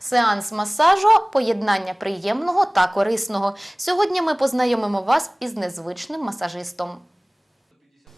Сеанс масажу поєднання приємного та корисного. Сьогодні ми познайомимо вас із незвичним масажистом.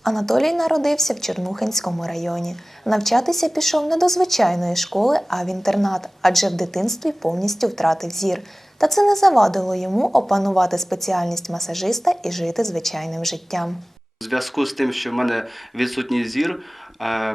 Анатолій народився в Чернухинському районі. Навчатися пішов не до звичайної школи, а в інтернат, адже в дитинстві повністю втратив зір. Та це не завадило йому опанувати спеціальність масажиста і жити звичайним життям. У зв'язку з тим, що в мене відсутній зір,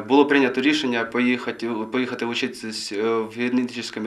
було прийнято рішення поїхати, поїхати вчитися в генетичне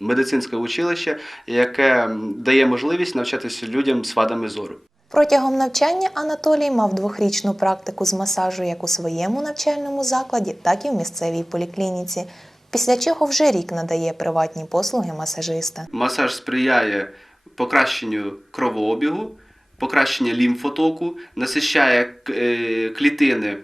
медицинське училище, яке дає можливість навчатися людям з вадами зору. Протягом навчання Анатолій мав двохрічну практику з масажу як у своєму навчальному закладі, так і в місцевій поліклініці. Після чого вже рік надає приватні послуги масажиста. Масаж сприяє покращенню кровообігу, покращенню лімфотоку, насищає е, клітини е,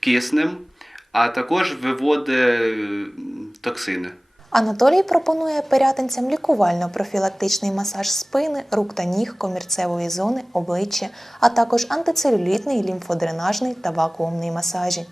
киснем, а також виводить е, токсини. Анатолій пропонує пирятинцям лікувально-профілактичний масаж спини, рук та ніг, комірцевої зони, обличчя, а також антицелюлітний, лімфодренажний та вакуумний масажі.